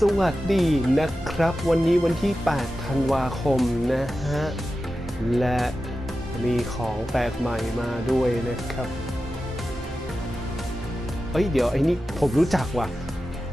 สวัสดีนะครับ วันนี้วันที่ 8 ธันวาคมนะฮะ และมีของแปลกใหม่มาด้วยนะครับ เอ้ยเดี๋ยวไอ้นี่ผมรู้จักว่ะ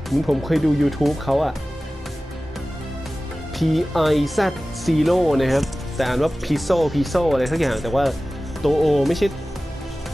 เหมันผมเคยดู YouTube เขาอะ P I Z Zero นะครับ แต่อ่านว่า Piso Piso อะไรสักอย่างแต่ว่าตัว O ไม่ใช่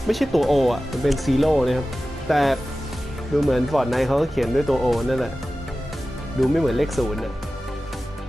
ไม่ใช่ตัว O อะมันเป็น Zero นะครับ แต่ดูเหมือนฟอร์ดไนเขาก็เขียนด้วยตัว O นั่นแหละ ดูไม่เหมือนเลขศูนย์อะ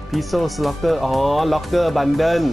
พิโซสล็อกเกอร์อ๋อล็อกเกอร์บันเดิล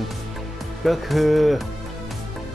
ก็คือ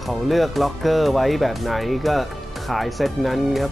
เขาเลือกล็อกเกอร์ไว้แบบไหนก็ขายเซตนั้นครับ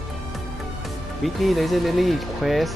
วิกกี้เลเจนเดอรี่เควส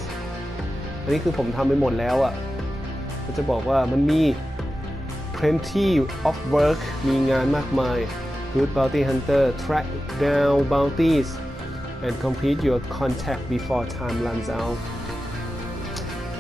อันนี้คือผมทำไปหมดแล้วอะ่ะก็จะบอกว่ามันมี plenty of work มีงานมากมาย good bounty hunter track down bounties and complete your contact before time runs out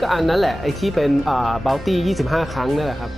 ก็อันนั้นแหละ ไอที่เป็นอ่า bounty 25 ครั้งนั่นแหละครับ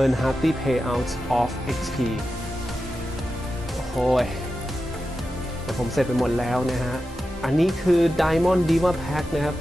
earn hearty payouts of XP โอ้โหยแต่ผมเสร็จไปหมดแล้วนะฮะ อันนี้คือ Diamond Diva Pack นะครับ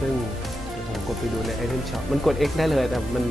ซึ่งเดี๋ยวผมกดไปดูใน Item Shop มันกด X ได้เลยแต่มัน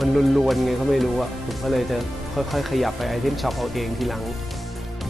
มันลวนๆไงก็ไม่รู้อะผมก็เลยจะค่อยๆ ขยับไป Item Shop เอาเองทีหลัง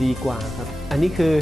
ดีกว่าครับ อันนี้คือ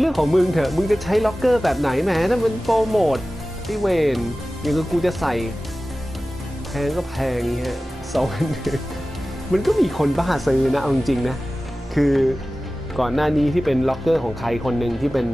เรื่องของมึงเถอะมึงจะใช้ล็อกเกอร์แบบไหนแหมนั่นมันโปรโมทไอเวนอย่างก,กูจะใส่ แพงก็แพงอย่างเงี้ยสองอันมันก็มีคนบ้าซื้อนะเอาจริงนะ คือก่อนหน้านี้ที่เป็นล็อกเกอร์ของใครคนหนึ่งที่เป็น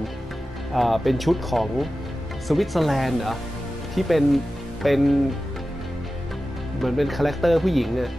เอ่อเป็นชุดของสวิตเซอร์แลนด์เหรอที่เป็นเป็นเหมือนเป็นคาแรคเตอร์ผู้หญิงเนี่ย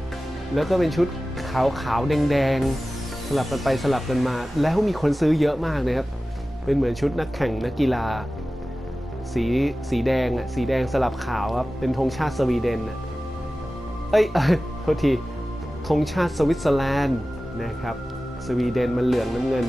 แล้วก็เป็นชุดขาวขาวแดงแดงสลับกันไปสลับกันมา แล้วมีคนซื้อเยอะมากเลยครับ เป็นเหมือนชุดนักแข่งนักกีฬา สีสีแดงอะสีแดงสลับขาวครับเป็นธงชาติสวีเดนอะเอ้ยโทษทีธงชาติสวิตเซอร์แลนด์นะครับสวีเดนมันเหลืองน้ำเงิน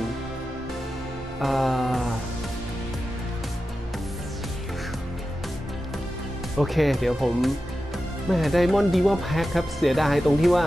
อโอเค เดี๋ยวผมแม่ไดมอนด์ดีว่าแพ็คครับ เสียดายตรงที่ว่า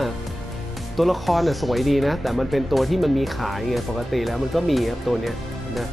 ตัวละครน่ะสวยดีนะ แต่มันเป็นตัวที่มันมีขายไง ปกติแล้วมันก็มีครับตัวเนี้ยนะ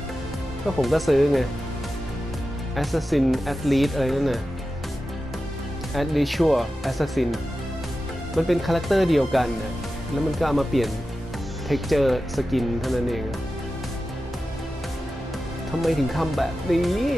ก็ผมก็ซื้อไง Assassin Athlete อะไรนั่นน่ะ a t l e t u r e Assassin มันเป็นคาแรคเตอร์เดียวกันนะแล้วมันก็เอามาเปลี่ยน texture สกินเท่านั้นเองทำไมถึงทำแบบนี้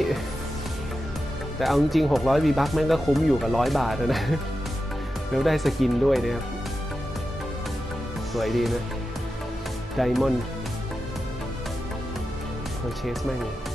แต่เอาจริงๆ600 v buck แม่งก็คุ้มอยู่กับ 100 บาทนะ แล้วได้สกินด้วยนะครับ สวยดีนะ Diamond Purchase แ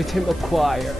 item acquire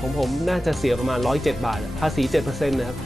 ของผมน่าจะเสียประมาณ 107 บาท ภาษี 7%นะครับ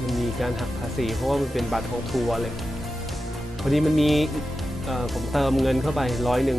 มันมีการหักภาษีเพราะว่ามันเป็นบัตรของทัวร์เลย พอดีมันมีเอ่อผมเติมเงินเข้าไปร้อยหนึ่ง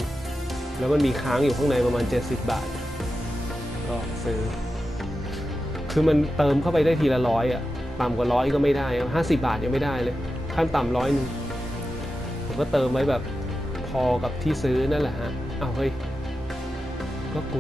แล้วมันมีค้างอยู่ข้างในประมาณ 70 บาท ก็ซื้อ คือมันเติมเข้าไปได้ทีละร้อยอะต่ำกว่าร้อยก็ไม่ได้ห้าสิบาทยังไม่ได้เลย ขั้นต่ำร้อยหนึ่ง ผมก็เติมไว้แบบพอกับที่ซื้อนั่นแหละฮะอ้าวเฮ้ยก็กู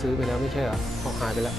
ซื้อไปแล้วไม่ใช่เหรอเอาหายไปแล้ว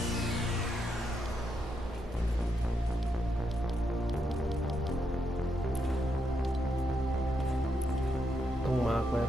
ต้องมาร์กไว้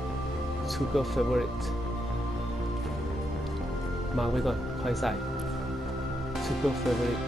sugar favorite มาร์กไว้ก่อนค่อยใส่ sugar favorite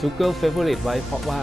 sugar favorite ไว้เพราะว่า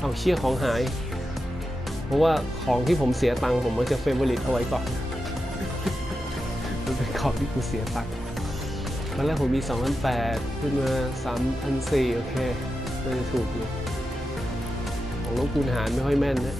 เอาเชี่ยของหาย ราะว่าของที่ผมเสียตังค์ผมมันจะ favorite เอาไว้ก่อนมันเป็นของที่กูเสียตังค์ตอนแรกผมมี2,800ขึ้นมา3,400โอเคน่าจะถูกอยู่ของน้องคูณหารไม่ค่อยแม่นนะ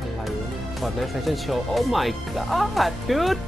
อะไรวะเนี่ย Fortnite Fashion Show Oh my god dude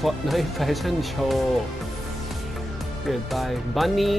Fortnite Fashion Show เปลี่ยนไป Bunny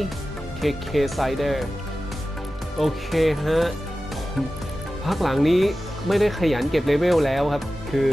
KK Cider โอเคฮะพักหลังนี้ไม่ได้ขยันเก็บเลเวลแล้วครับ คือ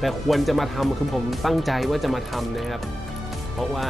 แต่ควรจะมาทำคือผมตั้งใจว่าจะมาทำนะครับ เพราะว่า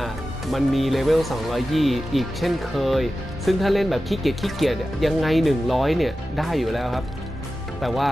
มันมีเลเวล220 อีกเช่นเคย ซึ่งถ้าเล่นแบบขี้เกียจขี้เกียจยังไง 100 เนี่ย ได้อยู่แล้วครับ แต่ว่า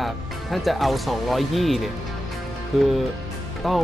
ถ้าจะเอา 220 เนี่ย คือต้อง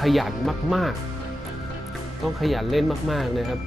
ขยันมาก ๆ ต้องขยันเล่นมากๆนะครับ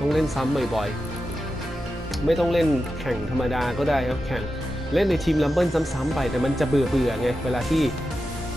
ต้องเล่นซ้ำบ่อยๆ ไม่ต้องเล่นแข่งธรรมดาก็ได้ครับแข่งเล่นในทีมลัมเบิลซ้ำๆไป แต่มันจะเบื่อเบื่อๆไงเวลาที่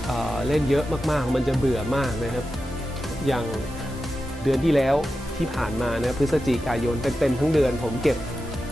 เอ่อเล่นเยอะมากๆ มันจะเบื่อมากนะครับ อย่างเดือนที่แล้วที่ผ่านมานะพฤศจิกายนเต็มๆทั้งเดือนผมเก็บ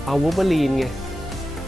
เอาวูเบอรีนไง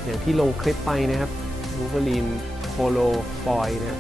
อย่างที่ลงคลิปไปนะครับวูเบอรีนโคโลฟอยนะ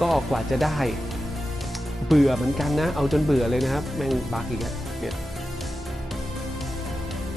ก็กว่าจะได้ เบื่อเหมือนกันนะ เอาจนเบื่อเลยนะครับ แม่งบักอีกแล้วเนี่ย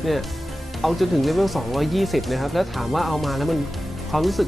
เนี่ยเอาจนถึงเลเวล220 นะครับ แล้วถามว่าเอามาแล้วมันความรู้สึก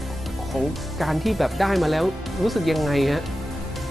ของการที่แบบได้มาแล้วรู้สึกยังไงฮะ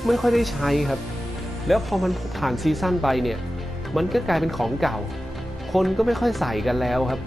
ไม่ค่อยได้ใช้ครับ แล้วพอมันผ่านซีซั่นไปเนี่ย มันก็กลายเป็นของเก่า คนก็ไม่ค่อยใส่กันแล้วครับ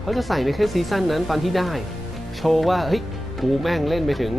เขาจะใส่ในแค่ซีซั่นนั้นตอนที่ได้ โชว์ว่าเฮ้ยกูแม่งเล่นไปถึง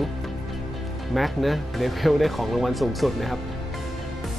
แม็กนะเลเวลได้ของรางวัลสูงสุดนะครับ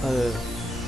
เออ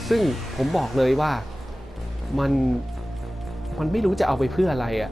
ซึ่งผมบอกเลยว่ามันมันไม่รู้จะเอาไปเพื่ออะไรอะ่ะ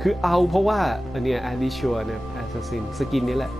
คือเอาเพราะว่าอันเนี้ย a d d i s u r e นะแอสซัสซินสกินนี้แหละ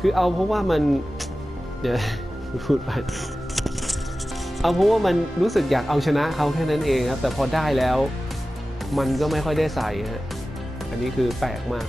คือเอาเพราะว่ามัน เดี๋ยวพูดไปเอาเพราะว่ามันรู้สึกอยากเอาชนะเขาแค่นั้นเองครับ แต่พอได้แล้ว มันก็ไม่ค่อยได้ใส่ฮะอันนี้คือแปลกมาก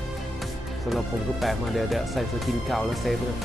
สำหรับผมคือแปลกมาเดี๋ยวเดี๋ยวใส่สกินเก่าแล้วเซฟนะ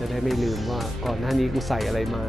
จะได้ไม่ลืมว่าก่อนหน้านี้กูใส่อะไรมา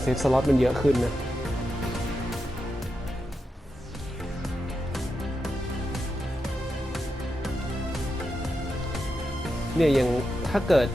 เซฟสล็อตมันเยอะขึ้นนะเนี่ยย่างถ้าเกิด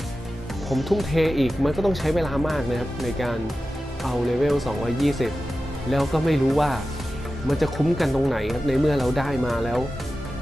ผมทุ่มเทอีกมันก็ต้องใช้เวลามากนะครับ ในการเอาเลเวล 220 แล้วก็ไม่รู้ว่ามันจะคุ้มกันตรงไหนครับ ในเมื่อเราได้มาแล้ว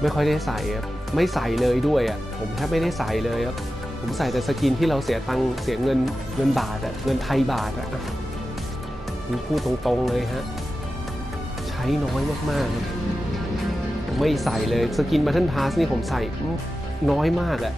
ไม่ค่อยได้ใส่ครับ ไม่ใส่เลยด้วยอะผมแทบไม่ได้ใส่เลยครับผมใส่แต่สกินที่เราเสียตังเสียเงินเงินบาทอะเงินไทยบาทอะผมพูดตรงๆเลยฮะใช้น้อยมากๆ ไม่ใส่เลยสกินบัตเทิลพาสนี่ผมใส่น้อยมากอะ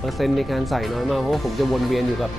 เปอร์เซ็นต์ในการใส่น้อยมาก เพราะว่าผมจะวนเวียนอยู่กับ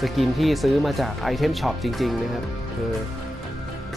สกินที่ซื้อมาจากไอเทมช็อปจริง ๆ นะครับคือ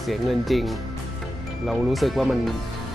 เสียเงินจริง เรารู้สึกว่ามัน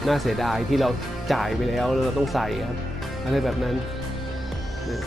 น่าเสียดายที่เราจ่ายไปแล้วเราต้องใส่ครับอะไรแบบนั้น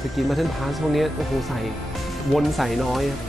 สกินมาเทนพาสพวกนี้โอ้โหใส่วนใส่น้อยครับ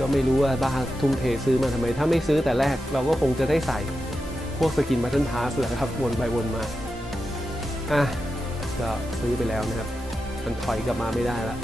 ก็ไม่รู้ว่าบ้าทุ่มเทซื้อมาทำไม ถ้าไม่ซื้อแต่แรกเราก็คงจะได้ใส่พวกสกินมาเทนพาสแหละครับวนไปวนมาอะก็ซื้อไปแล้วนะครับ มันถอยกลับมาไม่ได้แล้ว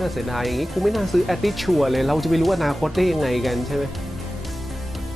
น่าเสียดายอย่างนี้กูไม่น่าซื้อแอตติชัวเลย เราจะไปรู้อนาคตได้ยังไงกันใช่ไหม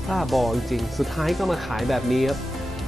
บ้าบอจริง สุดท้ายก็มาขายแบบนี้ครับ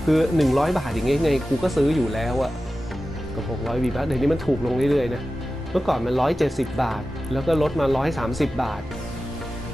คือ 100 บาทอย่างเงี้ยไงกูก็ซื้ออยู่แล้วอะกับ600วีบาทเดี๋ยวนี้มันถูกลงเรื่อยๆนะ เมื่อก่อนมัน 170 บาท แล้วก็ลดมา 130 บาท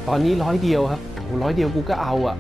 ตอนนี้ร้อยเดียวครับโอ้ร้อยเดียวกูก็เอาอะ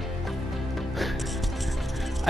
ไอ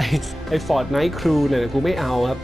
ไอฟอร์ดไนท์ครูเนี่ยกูไม่เอาครับ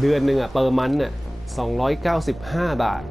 เดือนหนึ่งอะเปอร์มันเนี่ย 295 บาท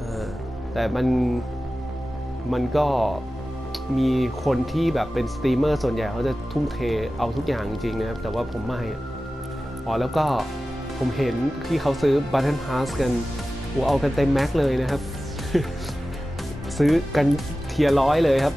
อ่าแต่มันมันก็มีคนที่แบบเป็นสตรีมเมอร์ส่วนใหญ่เขาจะทุ่มเทเอาทุกอย่างจริงๆนะครับ แต่ว่าผมไม่อะอ๋อแล้วก็ผมเห็นที่เขาซื้อ Button Pass กันโอ้เอากันเต็มแม็กเลยนะครับ ซื้อกันเทียร้อยเลยครับ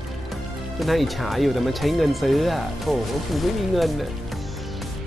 ก็น่าอิจฉาอยู่แต่มันใช้เงินซื้ออะโอ้โหกูไม่มีเงินอะ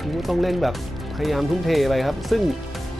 กูต้องเล่นแบบพยายามทุ่มเทไปครับ ซึ่ง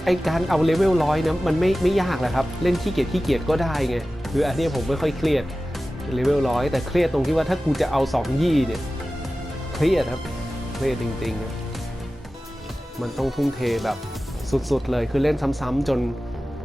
ไอการเอาเลเวลร้อยนะมันไม่ไม่ยากแหละครับ เล่นขี้เกียจขี้เกียจก็ได้ไงคืออันนี้ผมไม่ค่อยเครียดเลเวลร้อยแต่เครียดตรงที่ว่าถ้ากูจะเอาสองยี่เนี่ยเครียดครับเครียดจริงๆครับมันต้องทุ่มเทแบบสุดๆเลยคือเล่นซ้ำๆจน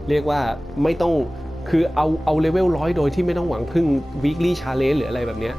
เรียกว่าไม่ต้องคือเอาเอาเลเวลร้อยโดยที่ไม่ต้องหวังพึ่ง weekly challenge หรืออะไรแบบเนี้ย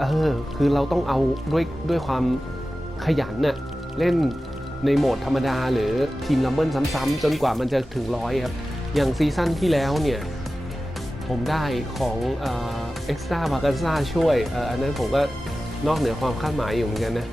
เออคือเราต้องเอาด้วยด้วยความขยันน่ะเล่น ในโหมดธรรมดา หรือทีมลัมเบิลซ้ำๆจนกว่ามันจะถึงร้อยครับ อย่างซีซั่นที่แล้วเนี่ยผมได้ของเอ็กซ์ตร้ามากันซ่าช่วยอ,อันนั้นผมก็นอกเหนือความคาดหมายอยู่เหมือนกันนะ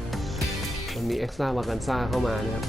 มันมีเอ็กซ์ตร้าวากันซ่าเข้ามานะครับ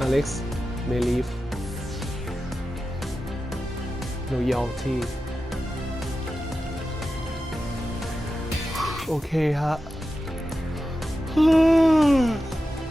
อเล็กซ์เมลีฟ loyalty โอเคฮะ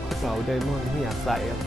กระเป๋าไดมอนด์ไม่อยากใส่อะ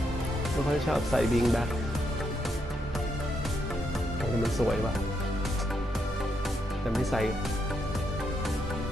ไม่ค่อยชอบใส่บิงแบ็คแต่มันสวยว่ะ แต่ไม่ใส่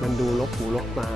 มันดูลกหูลกตา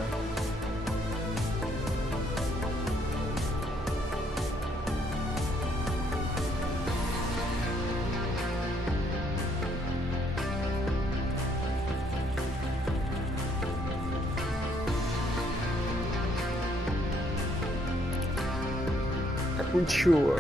Sure.